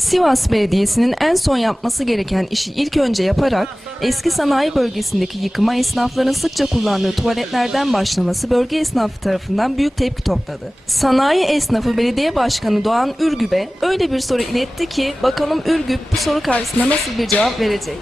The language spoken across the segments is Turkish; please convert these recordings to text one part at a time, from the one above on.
Sivas Belediyesi'nin en son yapması gereken işi ilk önce yaparak eski sanayi bölgesindeki yıkıma esnafların sıkça kullandığı tuvaletlerden başlaması bölge esnafı tarafından büyük tepki topladı. Sanayi esnafı belediye başkanı Doğan Ürgüp'e öyle bir soru iletti ki bakalım Ürgüp bu soru karşısında nasıl bir cevap verecek?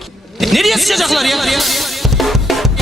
Nereye sıçacaklar ya?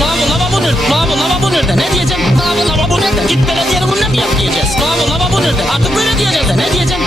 Lavabo lavabo nerede? Lavabo lavabo nerede? Ne diyeceğim? Lavabo lavabo nerede? Git belediyenin önüne mi yap diyeceğiz? Lavabo lavabo nerede? Artık böyle diyeceğiz de ne diyeceğim?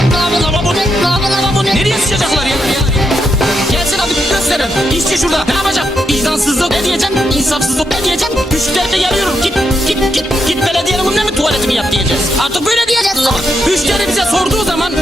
Hadi gösterin. İşçi şurada. Ne yapacak? Vicdansızlık ne diyeceğim? İnsafsızlık ne diyeceğim? Müşteride yarıyorum. Git git git git belediyenin önüne mi tuvaletimi yap diyeceğiz? Artık böyle diyeceğiz. Müşteri bize sorduğu zaman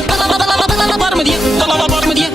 var mı diye, var mı diye,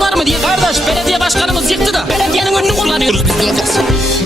var mı diye. Kardeş belediye başkanımız yıktı da belediyenin önünü kullanıyoruz biz diyeceğiz.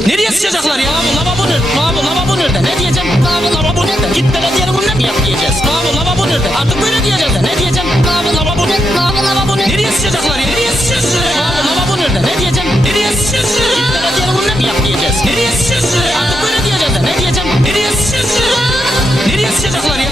Nereye sıçacaklar ya? Lavabo nerede? Lavabo lavabo nerede? Ne diyeceğim? Lavabo lavabo nerede? Git belediyenin önüne mi yap diyeceğiz? Lavabo lavabo nerede? Artık böyle diyeceğiz Artık böyle diyeceğiz de ne diyeceğim? Nereye sıçacaklar? Nereye sıçacaklar ya?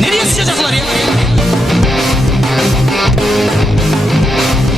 Nereye sıçacaklar ya?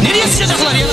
Nereye sıçacaklar ya?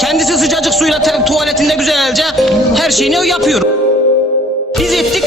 Kendisi sıcacık suyla tuvaletinde güzelce her şeyini yapıyor. Biz ettik.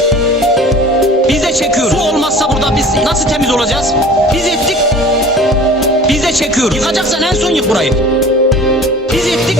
Biz de çekiyoruz. Su olmazsa burada biz nasıl temiz olacağız? Biz ettik. Çekiyoruz. Yıkacaksan en son yık burayı. Biz ettik.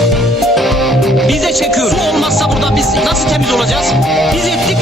Biz de çekiyoruz. Su olmazsa burada biz nasıl temiz olacağız? Biz ettik.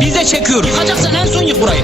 Biz de çekiyoruz. Yıkacaksan en son yık burayı.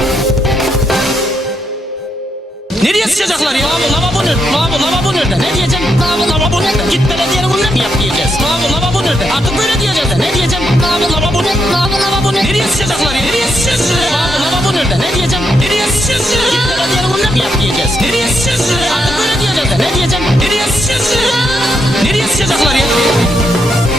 Nereye sıçacaklar ya? Lavabo lavabo nerede? Lavabo lavabo nerede? Ne diyeceğim? Lavabo lavabo nerede? Git belediyenin önüne mi yap diyeceğiz? Lavabo lavabo nerede? Artık böyle diyeceğiz de ne diyeceğim? Lavabo lavabo nerede? Lavabo lavabo nerede? Nereye sıçacaklar ya? Nereye sıçacaklar? Lavabo lavabo nerede? Ne diyeceğim? Nereye sıçacaklar?